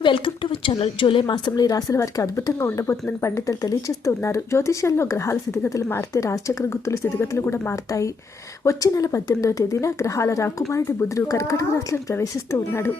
Welcome to our channel. July మాసంలో ఈ రాశుల వారికి అద్భుతంగా ఉండబోతుందని పండితులు తెలియజేస్తూ ఉన్నారు. జ్యోతిష్యాల్లో గ్రహాల స్థితిగతులు మారితే రాజచక్ర గుర్తుల స్థితిగతులు కూడా మారుతాయి. వచ్చే నెల పద్దెనిమిదవ తేదీన గ్రహాల రాకుమారుడి బుధుడు కర్కటక రాశులను ప్రవేశిస్తూ ఉన్నాడు.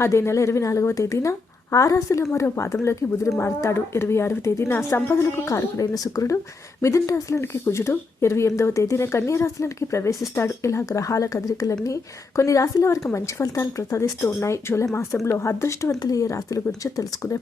అదే నెల ఇరవై నాలుగవ తేదీన ఆ రాశిలో మరో పాదంలోకి బుధుడు మారుతాడు. ఇరవై ఆరవ తేదీన సంపదలకు కారకుడైన శుక్రుడు మిథున రాశులకి కుజుడు ఇరవై ఎనిమిదవ తేదీన కన్యా రాశులకి ప్రవేశిస్తాడు. ఇలా గ్రహాల కదలికలన్నీ కొన్ని రాశుల వరకు మంచి ఫలితాన్ని ప్రసాదిస్తూ ఉన్నాయి. జూలై మాసంలో అదృష్టవంతులయ్యే రాశుల గురించి తెలుసుకునే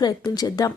ప్రయత్నం చేద్దాం.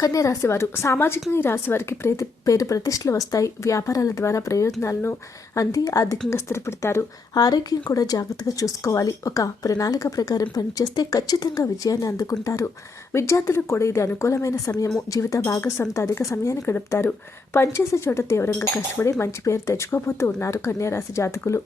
కన్యా రాశివారు సామాజికంగా ఈ రాశివారికి ప్రేతి పేరు ప్రతిష్టలు వస్తాయి. వ్యాపారాల ద్వారా ప్రయోజనాలను అంది ఆర్థికంగా స్థిరపడతారు. ఆరోగ్యం కూడా జాగ్రత్తగా చూసుకోవాలి. ఒక ప్రణాళిక ప్రకారం పనిచేస్తే ఖచ్చితంగా విజయాన్ని అందుకుంటారు. విద్యార్థులకు కూడా ఇది అనుకూలమైన సమయము. జీవిత భాగస్వామితో అధిక సమయాన్ని గడుపుతారు. పనిచేసే చోట తీవ్రంగా కష్టపడి మంచి పేరు తెచ్చుకోబోతూ ఉన్నారు కన్యారాశి జాతకులు.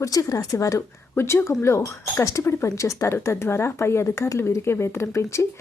వృశ్చిక రాశివారు ఉద్యోగంలో కష్టపడి పనిచేస్తారు. తద్వారా పై అధికారులు వీరికే వేతనం పెంచి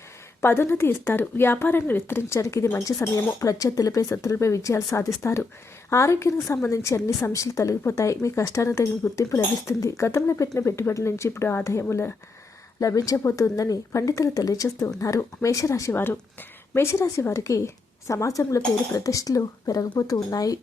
పదోన్నతి ఇస్తారు వ్యాపారాన్ని విస్తరించడానికి ఇది మంచి సమయము. ప్రత్యర్థులపై శత్రులపై విజయాలు సాధిస్తారు. ఆరోగ్యానికి సంబంధించి అన్ని సమస్యలు తొలగిపోతాయి. మీ కష్టానికి తగిన గుర్తింపు లభిస్తుంది. గతంలో పెట్టిన పెట్టుబడుల నుంచి ఇప్పుడు ఆదాయము లభించబోతుందని పండితులు తెలియజేస్తూ ఉన్నారు. మేషరాశి వారు. మేషరాశి వారికి సమాజంలో పేరు ప్రతిష్టలు పెరగబోతూ ఉన్నాయి.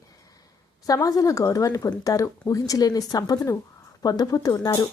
సమాజంలో గౌరవాన్ని పొందుతారు. ఊహించలేని సంపదను పొందబోతూ ఉన్నారు.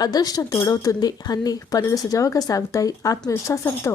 అదృష్టం తోడవుతుంది. అన్ని పనులు సజావుగా సాగుతాయి. ఆత్మవిశ్వాసంతో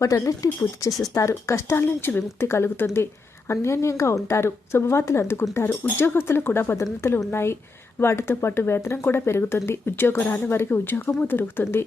వాటన్నింటినీ పూర్తి చేసేస్తారు. కష్టాల నుంచి విముక్తి కలుగుతుంది. అన్యోన్యంగా ఉంటారు. శుభవార్తలు అందుకుంటారు. ఉద్యోగస్తులు కూడా పదోన్నతులు ఉన్నాయి. వాటితో పాటు వేతనం కూడా పెరుగుతుంది. ఉద్యోగం రాని వారికి ఉద్యోగము దొరుకుతుంది.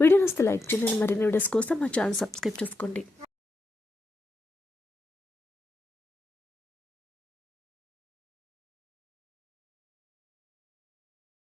వీడియో వస్తే లైక్ చేయండి. మరిన్ని వీడియోస్ కోసం మా ఛానల్ సబ్స్క్రైబ్ చేసుకోండి.